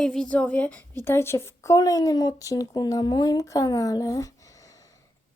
Hej widzowie, witajcie w kolejnym odcinku na moim kanale.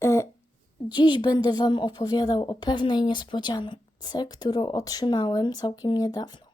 E, dziś będę Wam opowiadał o pewnej niespodziance, którą otrzymałem całkiem niedawno.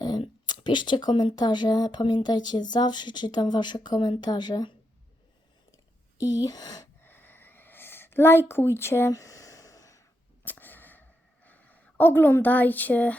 E, piszcie komentarze, pamiętajcie, zawsze czytam Wasze komentarze. I lajkujcie, oglądajcie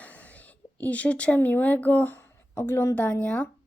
i życzę miłego oglądania.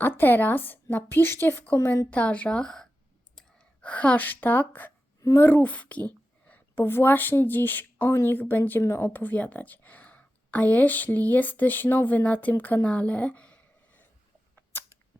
A teraz napiszcie w komentarzach hashtag mrówki, bo właśnie dziś o nich będziemy opowiadać. A jeśli jesteś nowy na tym kanale,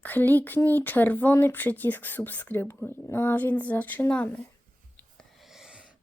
kliknij czerwony przycisk subskrybuj. No a więc zaczynamy.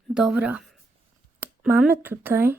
Dobra. Mamy tutaj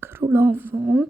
królową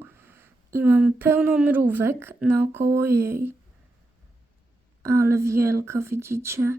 i mamy pełno mrówek naokoło jej. Ale wielka, widzicie?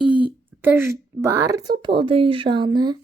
I też bardzo podejrzane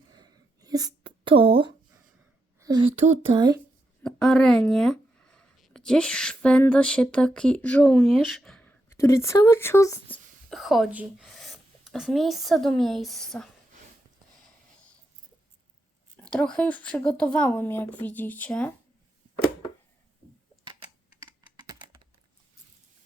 jest to, że tutaj na arenie gdzieś szwenda się taki żołnierz, który cały czas chodzi z miejsca do miejsca. Trochę już przygotowałem, jak widzicie.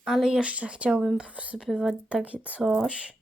Ale jeszcze chciałbym wsypywać takie coś.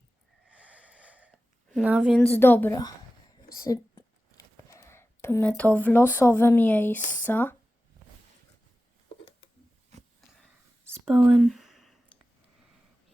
No więc dobra. Sypmy to w losowe miejsca. Spałem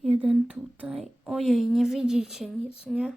jeden tutaj. Ojej, nie widzicie nic, nie?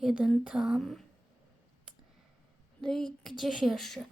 Jeden tam. No i gdzieś jeszcze.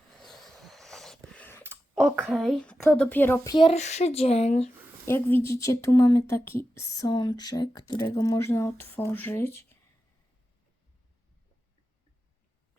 Okej, to dopiero pierwszy dzień. Jak widzicie, tu mamy taki sączek, którego można otworzyć.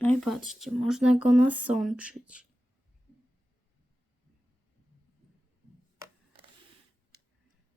No i patrzcie, można go nasączyć.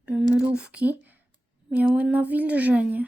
Mrówki miały nawilżenie.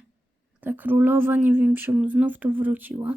Ta królowa, nie wiem czemu znów tu wróciła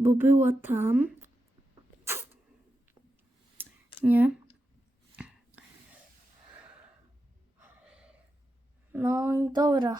bo była tam. Nie. No i dobra.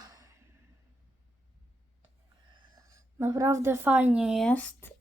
Naprawdę fajnie jest.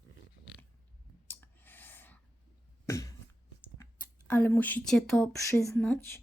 Ale musicie to przyznać,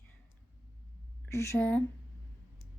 że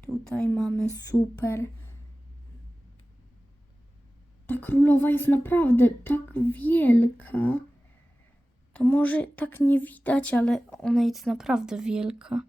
tutaj mamy super królowa jest naprawdę tak wielka. To może tak nie widać, ale ona jest naprawdę wielka.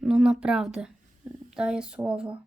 No naprawdę. Daję słowa.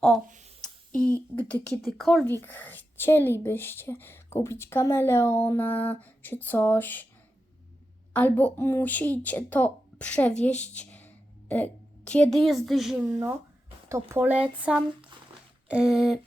O, i gdy kiedykolwiek chcielibyście kupić kameleona czy coś, albo musicie to przewieźć, y, kiedy jest zimno, to polecam y,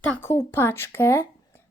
taką paczkę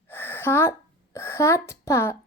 Hat, hat pa,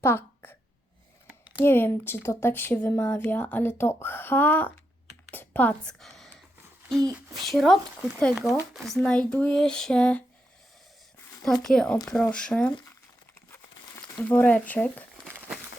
Pack. Nie wiem, czy to tak się wymawia, ale to Hat Pack. I w środku tego znajduje się takie oproszę woreczek.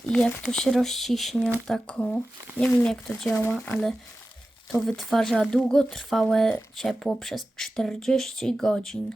I jak to się rozciśnie taką, nie wiem jak to działa, ale to wytwarza długotrwałe ciepło przez 40 godzin,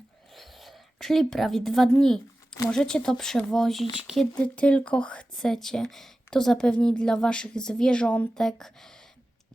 czyli prawie dwa dni. Możecie to przewozić kiedy tylko chcecie. To zapewni dla Waszych zwierzątek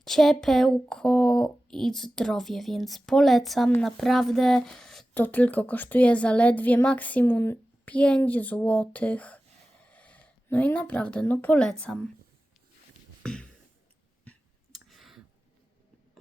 ciepełko i zdrowie, więc polecam naprawdę. To tylko kosztuje zaledwie maksimum 5 zł. No i naprawdę, no polecam.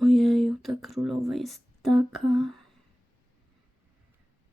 Ojeju, ta królowa jest taka.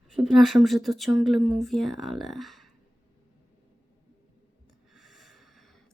Przepraszam, że to ciągle mówię, ale.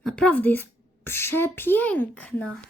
Naprawdę jest przepiękna.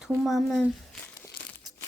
Tu mamy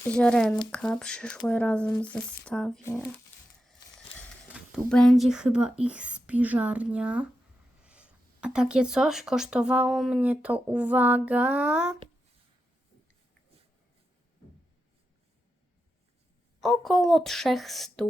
ziarenka, przyszłe razem w zestawie. Tu będzie chyba ich spiżarnia. A takie coś kosztowało mnie to, uwaga, około 300.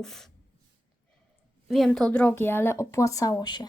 Wiem, to drogie, ale opłacało się.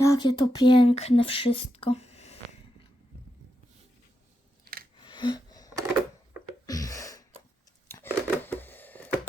Jakie to piękne wszystko.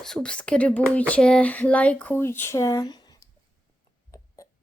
Subskrybujcie, lajkujcie,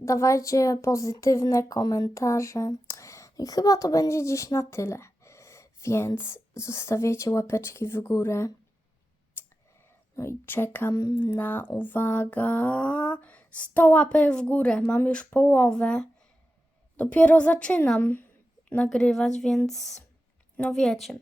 dawajcie pozytywne komentarze. I chyba to będzie dziś na tyle. Więc zostawiajcie łapeczki w górę. No i czekam na uwaga. 100 łapek w górę. Mam już połowę. Dopiero zaczynam nagrywać, więc no wiecie.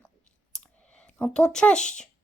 No to cześć.